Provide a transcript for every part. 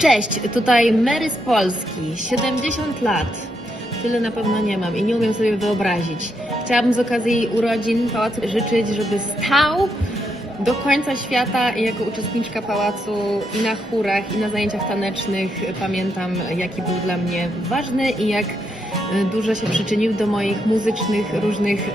Cześć, tutaj Mary z Polski, 70 lat. Tyle na pewno nie mam i nie umiem sobie wyobrazić. Chciałabym z okazji urodzin pałacu życzyć, żeby stał do końca świata jako uczestniczka pałacu i na chórach, i na zajęciach tanecznych. Pamiętam, jaki był dla mnie ważny i jak dużo się przyczynił do moich muzycznych różnych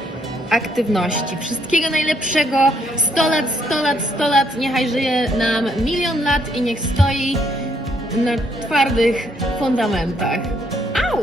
aktywności. Wszystkiego najlepszego. 100 lat, 100 lat, 100 lat. Niechaj żyje nam milion lat i niech stoi na twardych fundamentach. Au!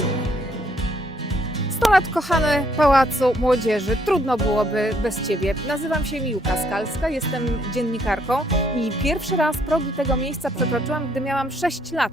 100 lat kochany Pałacu Młodzieży. Trudno byłoby bez Ciebie. Nazywam się Miłka Skalska, jestem dziennikarką i pierwszy raz progi tego miejsca przekroczyłam, gdy miałam 6 lat.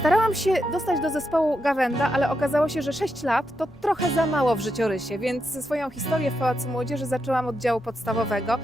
Starałam się dostać do zespołu Gawenda, ale okazało się, że 6 lat to trochę za mało w życiorysie, więc swoją historię w Pałacu Młodzieży zaczęłam od działu podstawowego.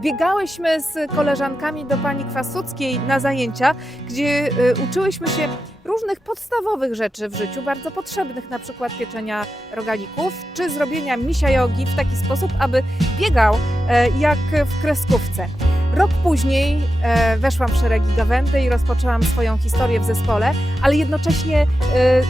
Biegałyśmy z koleżankami do pani Kwasuckiej na zajęcia, gdzie y, uczyłyśmy się różnych podstawowych rzeczy w życiu, bardzo potrzebnych, na przykład pieczenia rogalików, czy zrobienia misia jogi w taki sposób, aby biegał e, jak w kreskówce. Rok później e, weszłam w szeregi Gawędy i rozpoczęłam swoją historię w zespole, ale jednocześnie e,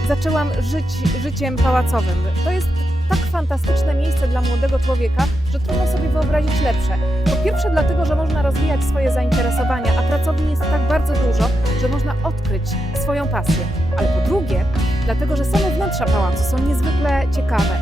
zaczęłam żyć życiem pałacowym. To jest tak fantastyczne miejsce dla młodego człowieka, że trudno sobie wyobrazić lepsze. Po pierwsze dlatego, że można rozwijać swoje zainteresowania, a pracowni jest tak bardzo dużo, że można odkryć swoją pasję. Ale po drugie, dlatego, że same wnętrza pałacu są niezwykle ciekawe.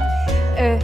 E,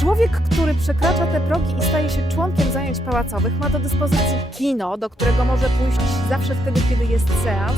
Człowiek, który przekracza te progi i staje się członkiem zajęć pałacowych, ma do dyspozycji kino, do którego może pójść zawsze wtedy, kiedy jest seans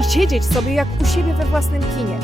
i siedzieć sobie jak u siebie we własnym kinie.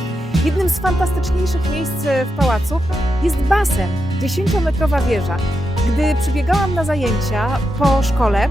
Jednym z fantastyczniejszych miejsc w pałacu jest basen, 10-metrowa wieża. Gdy przybiegałam na zajęcia po szkole,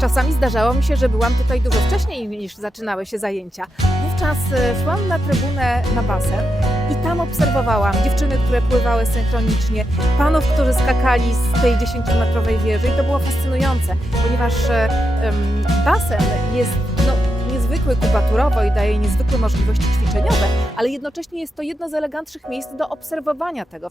czasami zdarzało mi się, że byłam tutaj dużo wcześniej niż zaczynały się zajęcia. Wówczas e, szłam na trybunę na basen i tam obserwowałam dziewczyny, które pływały synchronicznie, panów, którzy skakali z tej 10-metrowej wieży i to było fascynujące, ponieważ em, basen jest no, niezwykły kubaturowo i daje niezwykłe możliwości ćwiczeniowe, ale jednocześnie jest to jedno z elegantnych miejsc do obserwowania tego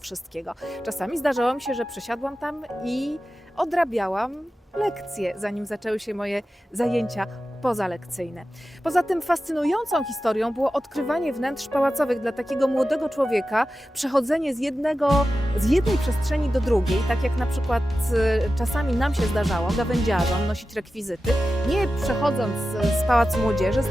wszystkiego. Czasami zdarzało mi się, że przesiadłam tam i odrabiałam lekcje, zanim zaczęły się moje zajęcia pozalekcyjne. Poza tym fascynującą historią było odkrywanie wnętrz pałacowych dla takiego młodego człowieka, przechodzenie z jednego, z jednej przestrzeni do drugiej, tak jak na przykład e, czasami nam się zdarzało, gawędziarzom, nosić rekwizyty, nie przechodząc z Pałacu Młodzieży, z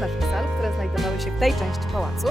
naszych sal, które znajdowały się w tej części pałacu,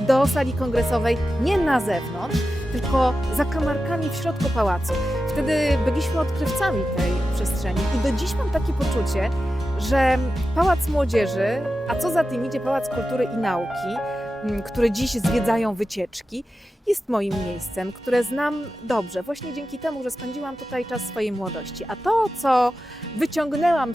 do sali kongresowej nie na zewnątrz, tylko za kamarkami w środku pałacu. Wtedy byliśmy odkrywcami tej przestrzeni i do dziś mam takie poczucie, że Pałac Młodzieży, a co za tym idzie Pałac Kultury i Nauki, m, które dziś zwiedzają wycieczki, jest moim miejscem, które znam dobrze, właśnie dzięki temu, że spędziłam tutaj czas swojej młodości. A to, co wyciągnęłam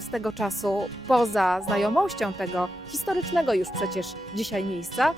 z tego czasu poza znajomością tego historycznego już przecież dzisiaj miejsca,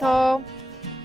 to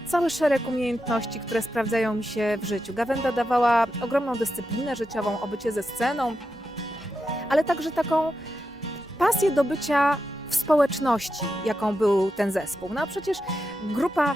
cały szereg umiejętności, które sprawdzają mi się w życiu. Gawenda dawała ogromną dyscyplinę życiową, obycie ze sceną, ale także taką pasję do bycia w społeczności, jaką był ten zespół. No a przecież grupa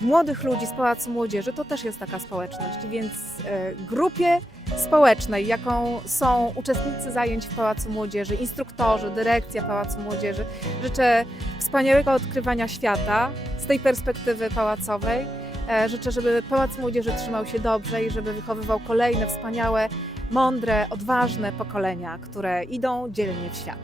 młodych ludzi z Pałacu Młodzieży to też jest taka społeczność, więc e, grupie społecznej, jaką są uczestnicy zajęć w Pałacu Młodzieży, instruktorzy, dyrekcja Pałacu Młodzieży, życzę wspaniałego odkrywania świata z tej perspektywy pałacowej. E, Życzę, żeby Pałac Młodzieży trzymał się dobrze i żeby wychowywał kolejne wspaniałe, mądre, odważne pokolenia, które idą dzielnie w świat.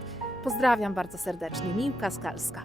Pozdrawiam bardzo serdecznie. Miłka Skalska.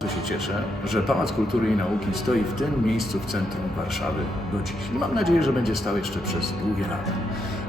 Bardzo się cieszę, że Pałac Kultury i Nauki stoi w tym miejscu w centrum Warszawy do dziś. I mam nadzieję, że będzie stał jeszcze przez długie lata.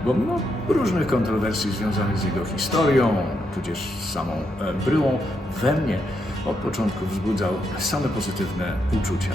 Bo mimo różnych kontrowersji związanych z jego historią, tudzież z samą e, bryłą, we mnie od początku wzbudzał same pozytywne uczucia.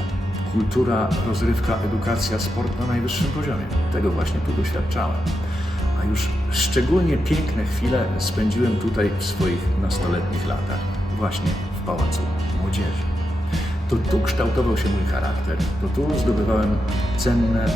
Kultura, rozrywka, edukacja, sport na najwyższym poziomie. Tego właśnie tu doświadczałem. A już szczególnie piękne chwile spędziłem tutaj w swoich nastoletnich latach, właśnie w Pałacu Młodzieży. To tu kształtował się mój charakter, to tu zdobywałem cenne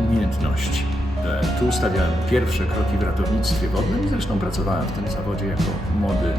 umiejętności. E, Tu stawiałem pierwsze kroki w ratownictwie wodnym i zresztą pracowałem w tym zawodzie jako młody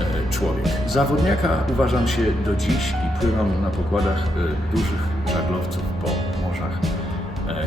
e, człowiek. Zawodniaka uważam się do dziś i pływam na pokładach e, dużych żaglowców po morzach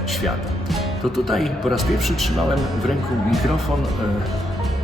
świata. To tutaj po raz pierwszy trzymałem w ręku mikrofon, e,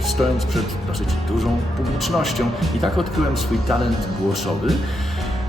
stojąc przed dosyć dużą publicznością. I tak odkryłem swój talent głosowy,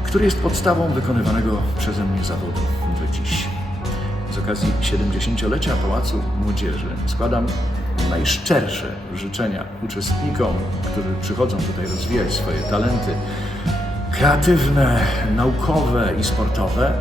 który jest podstawą wykonywanego przeze mnie zawodu do dziś. Z okazji 70-lecia Pałacu Młodzieży składam najszczersze życzenia uczestnikom, którzy przychodzą tutaj rozwijać swoje talenty kreatywne, naukowe i sportowe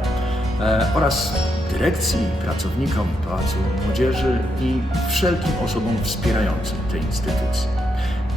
e, oraz dyrekcji, pracownikom Pałacu Młodzieży i wszelkim osobom wspierającym te instytucje.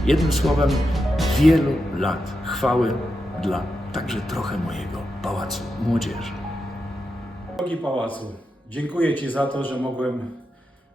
Jednym słowem, wielu lat chwały dla także trochę mojego Pałacu Młodzieży. Drogi Pałacu, dziękuję Ci za to, że mogłem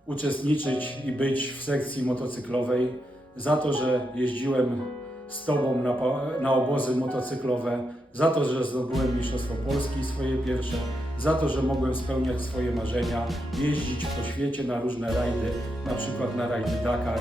uczestniczyć i być w sekcji motocyklowej, za to, że jeździłem z Tobą na, na obozy motocyklowe, za to, że zdobyłem Mistrzostwo Polski swoje pierwsze, za to, że mogłem spełniać swoje marzenia, jeździć po świecie na różne rajdy, na przykład na rajdy Dakar.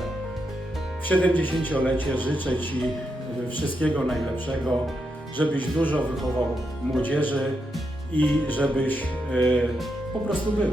W 70-lecie życzę Ci y, wszystkiego najlepszego, żebyś dużo wychował młodzieży i żebyś y, po prostu był.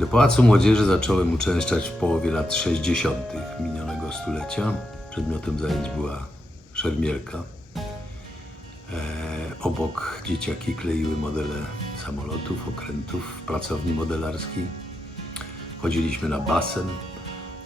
Do Pałacu Młodzieży zacząłem uczęszczać w połowie lat 60. minionego stulecia. Przedmiotem zajęć była szermierka. Obok dzieciaki kleiły modele samolotów, okrętów w pracowni modelarskiej. Chodziliśmy na basen,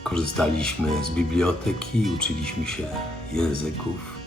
korzystaliśmy z biblioteki, uczyliśmy się języków.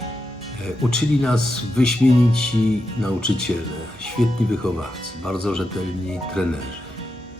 E, Uczyli nas wyśmienici nauczyciele, świetni wychowawcy, bardzo rzetelni trenerzy.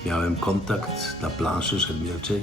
Miałem kontakt na planszy szermierczej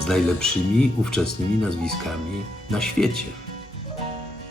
z najlepszymi ówczesnymi nazwiskami na świecie.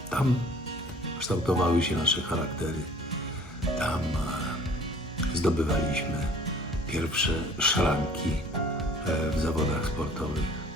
Tam kształtowały się nasze charaktery. Tam e, zdobywaliśmy pierwsze szranki e, w zawodach sportowych.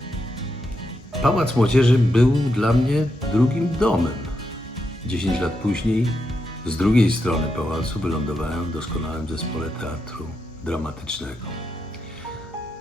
Pałac Młodzieży był dla mnie drugim domem. 10 lat później z drugiej strony pałacu wylądowałem w doskonałym zespole teatru dramatycznego.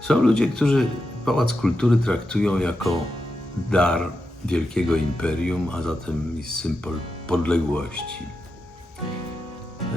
Są ludzie, którzy Pałac Kultury traktują jako dar wielkiego imperium, a zatem i symbol podległości.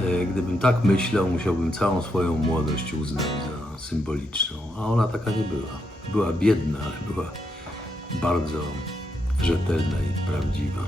E, Gdybym tak myślał, musiałbym całą swoją młodość uznać za symboliczną, a ona taka nie była. Była biedna, ale była bardzo rzetelna i prawdziwa.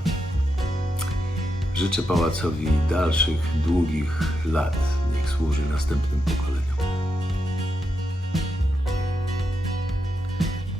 Życzę pałacowi dalszych, długich lat. Niech służy następnym pokoleniom.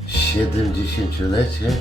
70-lecie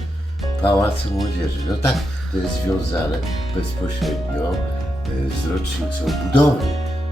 Pałacu Młodzieży. No tak, to jest związane bezpośrednio e, z rocznicą budowy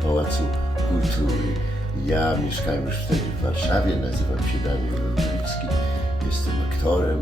Pałacu Kultury. Ja mieszkałem już wtedy w Warszawie, nazywam się Daniel Rodricki, jestem aktorem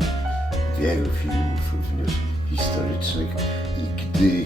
wielu filmów, również historycznych i gdy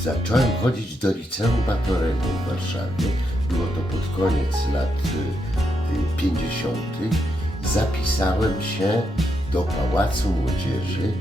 zacząłem chodzić do liceum Batorego w Warszawie, było to pod koniec lat y, y, 50., zapisałem się do Pałacu Młodzieży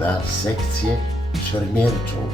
na sekcję szermierczą.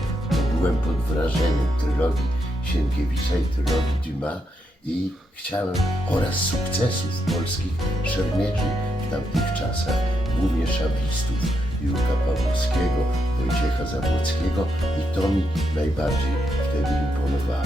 Byłem pod wrażeniem trylogii Sienkiewicza i trylogii Dumas i chciałem oraz sukcesów polskich szermierzy w tamtych czasach, głównie szablistów Jurka Pawłowskiego, Wojciecha Zabłockiego i to mi najbardziej wtedy imponowało.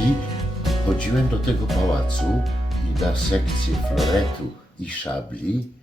I chodziłem do tego pałacu i na sekcję floretu i szabli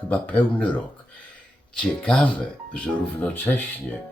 chyba pełny rok. Ciekawe, że równocześnie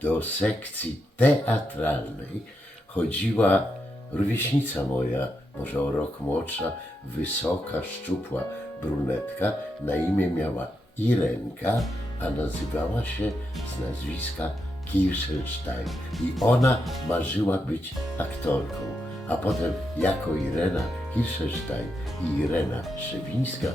do sekcji teatralnej chodziła rówieśnica moja, może o rok młodsza, wysoka, szczupła brunetka. Na imię miała Irenka, a nazywała się z nazwiska Kirschenstein. I ona marzyła być aktorką. A potem jako Irena Kirschenstein i Irena Szewińska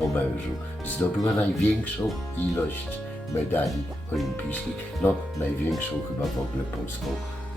po mężu zdobyła największą ilość medali olimpijskich, no największą chyba w ogóle polską,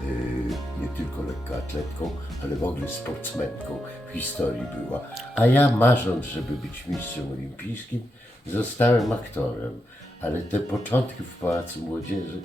yy, nie tylko lekkoatletką, ale w ogóle sportsmenką w historii była. A ja marząc, żeby być mistrzem olimpijskim, zostałem aktorem, ale te początki w Pałacu Młodzieży,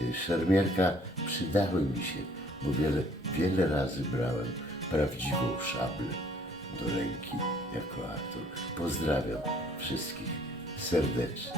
yy, szermierka przydały mi się, bo wiele, wiele razy brałem prawdziwą szablę do ręki jako aktor. Pozdrawiam wszystkich serdecznie.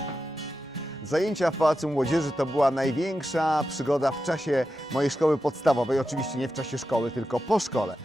Zajęcia w Pałacu Młodzieży to była największa przygoda w czasie mojej szkoły podstawowej. Oczywiście nie w czasie szkoły, tylko po szkole.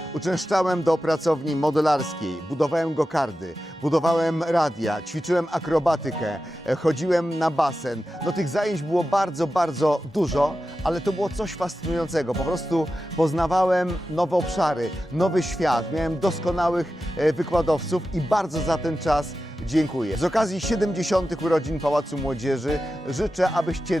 Uczęszczałem do pracowni modelarskiej, budowałem gokardy, budowałem radia, ćwiczyłem akrobatykę, e, chodziłem na basen. No tych zajęć było bardzo, bardzo dużo, ale to było coś fascynującego. Po prostu poznawałem nowe obszary, nowy świat. Miałem doskonałych e, wykładowców i bardzo za ten czas dziękuję. Z okazji 70. urodzin Pałacu Młodzieży życzę, abyście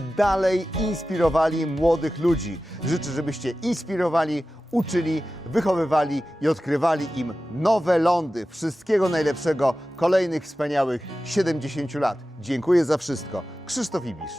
dalej inspirowali młodych ludzi. Życzę, żebyście inspirowali, uczyli, wychowywali i odkrywali im nowe lądy. Wszystkiego najlepszego, kolejnych wspaniałych 70 lat. Dziękuję za wszystko. Krzysztof Ibisz.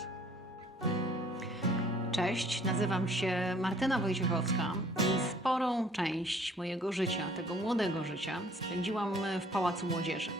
Cześć, nazywam się Martyna Wojciechowska i sporą część mojego życia, tego młodego życia, spędziłam w Pałacu Młodzieży.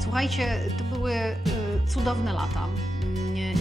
Słuchajcie, to były y, cudowne lata.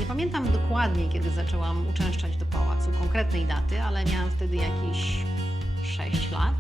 Nie, pamiętam dokładnie, kiedy zaczęłam uczęszczać do pałacu, konkretnej daty, ale miałam wtedy jakieś 6 lat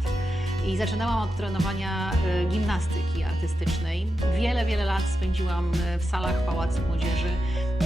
i zaczynałam od trenowania y, gimnastyki artystycznej. Wiele, wiele lat spędziłam y, w salach Pałacu Młodzieży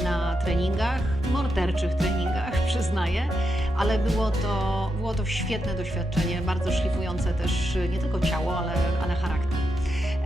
na treningach, morderczych treningach, przyznaję, ale było to, było to świetne doświadczenie, bardzo szlifujące też y, nie tylko ciało, ale, ale charakter.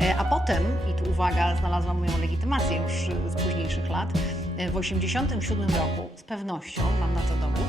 E, A potem, i tu uwaga, znalazłam moją legitymację już z późniejszych lat, e, w 1987 roku, z pewnością, mam na to dowód,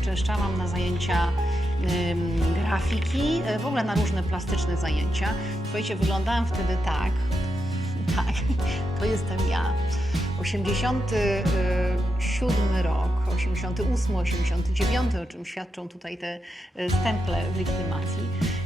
uczęszczałam na zajęcia grafiki, e, w ogóle na różne plastyczne zajęcia. Słuchajcie, wyglądałam wtedy tak, tak, to jestem ja. 87 rok, 88, 89, o czym świadczą tutaj te e, stemple w legitymacji.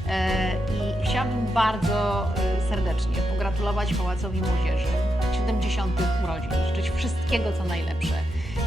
E, I chciałabym bardzo e, serdecznie pogratulować Pałacowi Młodzieży 70 urodzin, życzyć wszystkiego co najlepsze.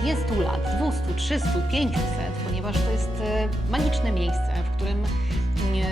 Nie 100 lat, 200, 300, 500, ponieważ to jest magiczne miejsce, w którym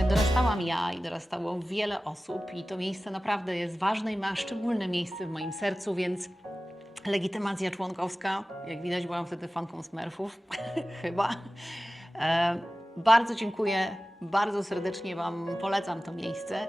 dorastałam ja i dorastało wiele osób i to miejsce naprawdę jest ważne i ma szczególne miejsce w moim sercu, więc legitymacja członkowska, jak widać byłam wtedy fanką Smurfów, chyba. E, bardzo dziękuję, bardzo serdecznie Wam polecam to miejsce.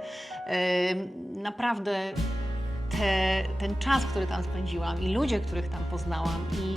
E, naprawdę te, ten czas, który tam spędziłam i ludzie, których tam poznałam i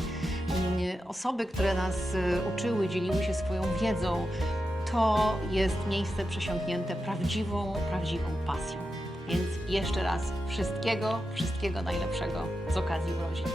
mm, osoby, które nas e, uczyły, dzieliły się swoją wiedzą, to jest miejsce przesiąknięte prawdziwą, prawdziwą pasją. Więc jeszcze raz wszystkiego, wszystkiego najlepszego z okazji urodzin.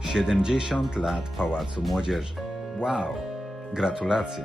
70 lat Pałacu Młodzieży. Wow! Gratulacje!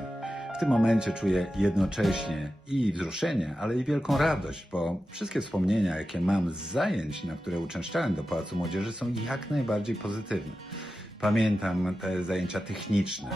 W tym momencie czuję jednocześnie i wzruszenie, ale i wielką radość, bo wszystkie wspomnienia, jakie mam z zajęć, na które uczęszczałem do Pałacu Młodzieży, są jak najbardziej pozytywne. Pamiętam te zajęcia techniczne,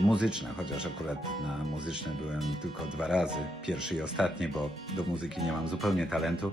muzyczne, chociaż akurat na muzyczne byłem tylko dwa razy, pierwszy i ostatni, bo do muzyki nie mam zupełnie talentu,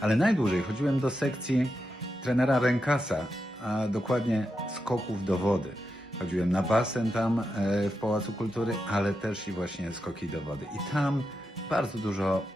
ale najdłużej chodziłem do sekcji trenera Rękasa, a dokładnie skoków do wody. Chodziłem na basen tam e, w Pałacu Kultury, ale też i właśnie skoki do wody. I tam bardzo dużo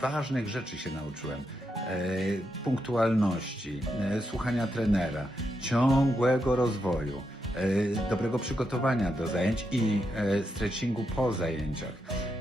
ważnych rzeczy się nauczyłem. E, punktualności, e, słuchania trenera, ciągłego rozwoju, e, dobrego przygotowania do zajęć i e, stretchingu po zajęciach.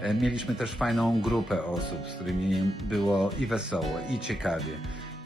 E, mieliśmy też fajną grupę osób, z którymi było i wesoło, i ciekawie.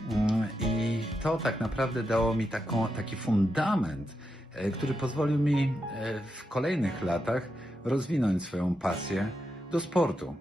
Mm, I to tak naprawdę dało mi taką, taki fundament, e, który pozwolił mi e, w kolejnych latach rozwinąć swoją pasję do sportu,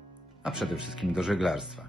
a przede wszystkim do żeglarstwa.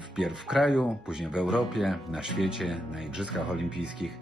Wpierw w kraju, później w Europie, na świecie, na Igrzyskach Olimpijskich.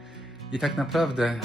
I tak naprawdę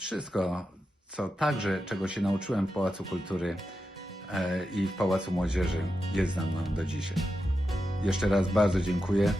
wszystko, co także, czego się nauczyłem w Pałacu Kultury e, i w Pałacu Młodzieży, jest za mną do dzisiaj. Jeszcze raz bardzo dziękuję.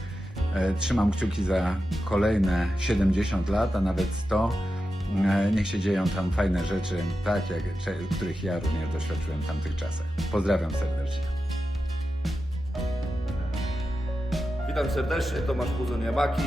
E, Trzymam kciuki za kolejne 70 lat, a nawet 100. E, Niech się dzieją tam fajne rzeczy, tak jak których ja również doświadczyłem w tamtych czasach. Pozdrawiam serdecznie. Witam serdecznie, Tomasz Puzon Jamaki.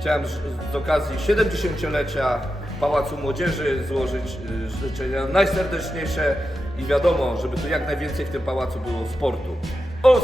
Chciałem z okazji 70-lecia Pałacu Młodzieży złożyć y, życzenia najserdeczniejsze i wiadomo, żeby tu jak najwięcej w tym pałacu było sportu. Os!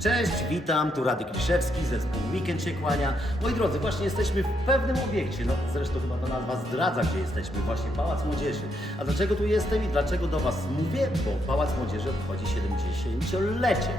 Cześć, witam, tu Radek Liszewski, zespół Weekend się kłania. Moi drodzy, właśnie jesteśmy w pewnym obiekcie, no zresztą chyba ta nazwa zdradza, gdzie jesteśmy, właśnie Pałac Młodzieży. A dlaczego tu jestem i dlaczego do Was mówię? Bo Pałac Młodzieży obchodzi 70-lecie.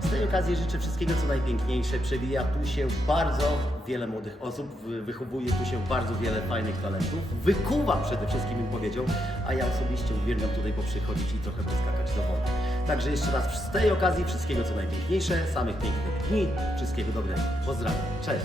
Z tej okazji życzę wszystkiego co najpiękniejsze. Przewija tu się bardzo wiele młodych osób, wy- wychowuje tu się bardzo wiele fajnych talentów, wykuwa przede wszystkim bym powiedział, a ja osobiście uwielbiam tutaj poprzychodzić i trochę poskakać do wody. Także jeszcze raz z tej okazji wszystkiego co najpiękniejsze, samych pięknych dni, wszystkiego dobrego. Pozdrawiam, cześć!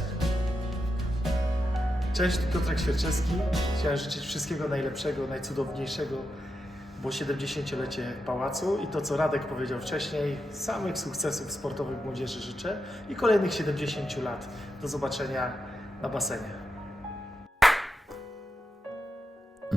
Cześć, Piotrek Świerczewski. Chciałem życzyć wszystkiego najlepszego, najcudowniejszego, bo 70-lecie Pałacu i to, co Radek powiedział wcześniej, samych sukcesów sportowych młodzieży życzę i kolejnych 70 lat. Do zobaczenia na basenie.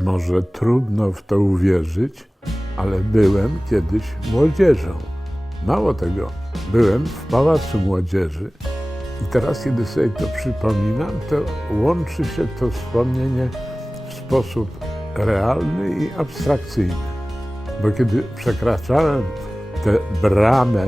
Może trudno w to uwierzyć, ale byłem kiedyś młodzieżą. Mało tego, byłem w Pałacu Młodzieży i teraz, kiedy sobie to przypominam, to łączy się to wspomnienie w sposób realny i abstrakcyjny. Bo kiedy przekraczałem tę bramę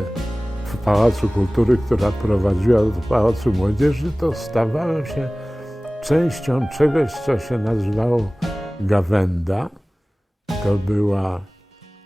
w Pałacu Kultury, która prowadziła do Pałacu Młodzieży, to stawałem się częścią czegoś, co się nazywało Gawenda. To była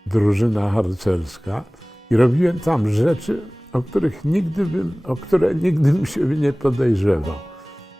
drużyna harcerska i robiłem tam rzeczy, o których nigdy bym, o które nigdy bym się nie podejrzewał.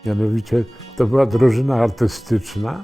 Mianowicie to była drużyna artystyczna,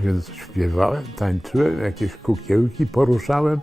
więc śpiewałem, tańczyłem, jakieś kukiełki poruszałem,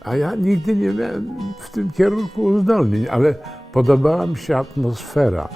a ja nigdy nie miałem w tym kierunku uzdolnień, ale podobała mi się atmosfera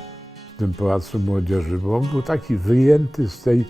w tym Pałacu Młodzieży, bo on był taki wyjęty z tej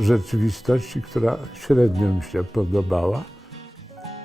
rzeczywistości, która średnio mi się podobała.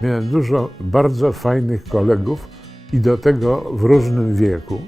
Miałem dużo bardzo fajnych kolegów i do tego w różnym wieku,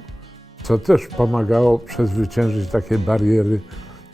co też pomagało przezwyciężyć takie bariery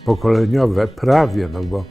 pokoleniowe, prawie, no bo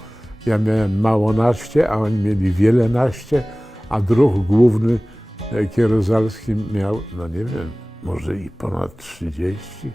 ja miałem mało naście, a oni mieli wiele naście, a druh główny kierozalski miał, no nie wiem, może i ponad 30.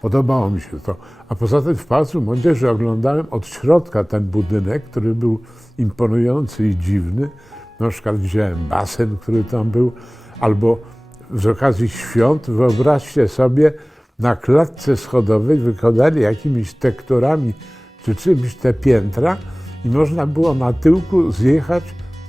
Podobało mi się to. A poza tym w Pałacu Młodzieży oglądałem od środka ten budynek, który był imponujący i dziwny. Na przykład widziałem basen, który tam był, albo z okazji świąt, wyobraźcie sobie, na klatce schodowej wykonali jakimiś tekturami czy czymś te piętra i można było na tyłku zjechać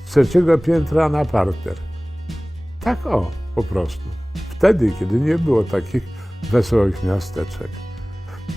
z trzeciego piętra na parter. Tak o, po prostu. Wtedy, kiedy nie było takich wesołych miasteczek.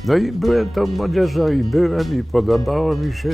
No i byłem tą młodzieżą i byłem i podobało mi się.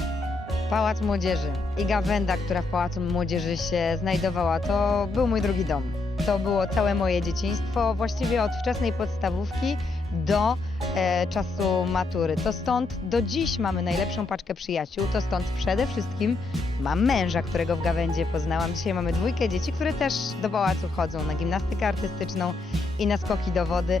Pałac Młodzieży i gawenda, która w Pałacu Młodzieży się znajdowała, to był mój drugi dom. To było całe moje dzieciństwo, właściwie od wczesnej podstawówki do e, czasu matury. To stąd do dziś mamy najlepszą paczkę przyjaciół, to stąd przede wszystkim mam męża, którego w gawędzie poznałam. Dzisiaj mamy dwójkę dzieci, które też do pałacu chodzą na gimnastykę artystyczną i na skoki do wody.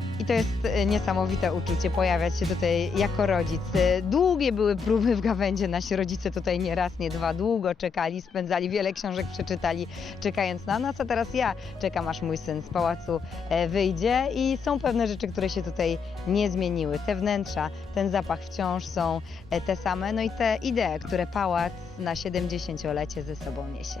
I to jest e, niesamowite uczucie pojawiać się tutaj jako rodzic. E, Długie były próby w gawędzie, nasi rodzice tutaj nie raz, nie dwa, długo czekali, spędzali wiele książek, przeczytali, czekając na nas, a teraz ja czekam, aż mój syn z pałacu e, wyjdzie i są pewne rzeczy, które się tutaj nie zmieniły. Te wnętrza, ten zapach wciąż są te same, no i te idee, które pałac na 70-lecie ze sobą niesie.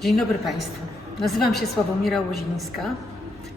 Dzień dobry Państwu. Nazywam się Sławomira Łozińska.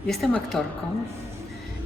Jestem aktorką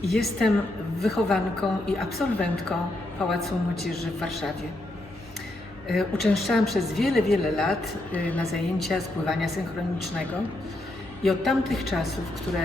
jestem wychowanką i absolwentką Pałacu Młodzieży w Warszawie. E, Uczęszczałam przez wiele, wiele lat e, na zajęcia z pływania synchronicznego i od tamtych czasów, które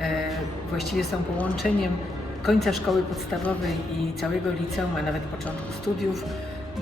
e, właściwie są połączeniem końca szkoły podstawowej i całego liceum, a nawet początku studiów,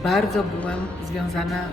bardzo byłam związana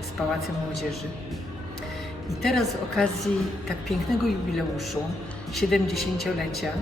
z Pałacem Młodzieży. I teraz z okazji tak pięknego jubileuszu, 70-lecia,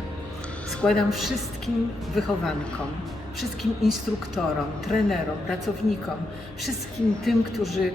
składam wszystkim wychowankom, wszystkim instruktorom, trenerom, pracownikom, wszystkim tym, którzy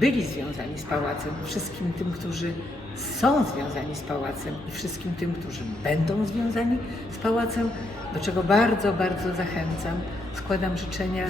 byli związani z pałacem, wszystkim tym, którzy są związani z pałacem i wszystkim tym, którzy będą związani z pałacem, do czego bardzo, bardzo zachęcam. Składam życzenia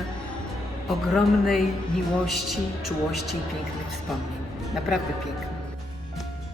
ogromnej miłości, czułości i pięknych wspomnień. Naprawdę pięknych.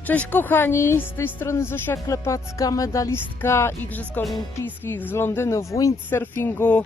Cześć kochani, z tej strony Zosia Klepacka, medalistka Igrzysk Olimpijskich z Londynu w windsurfingu.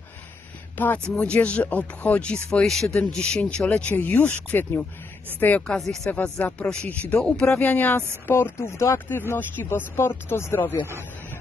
Pałac Młodzieży obchodzi swoje 70-lecie już w kwietniu. Z tej okazji chcę Was zaprosić do uprawiania sportów, do aktywności, bo sport to zdrowie.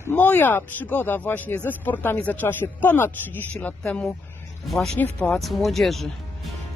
Moja przygoda właśnie ze sportami zaczęła się ponad 30 lat temu właśnie w Pałacu Młodzieży.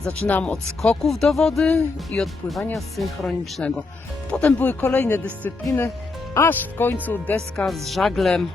Zaczynałam od skoków do wody i od pływania synchronicznego. Potem były kolejne dyscypliny, aż w końcu deska z żaglem.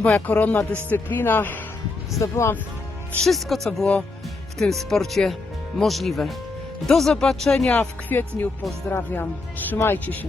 Moja koronna dyscyplina. Zdobyłam wszystko, co było w tym sporcie możliwe. Do zobaczenia w kwietniu. Pozdrawiam. Trzymajcie się.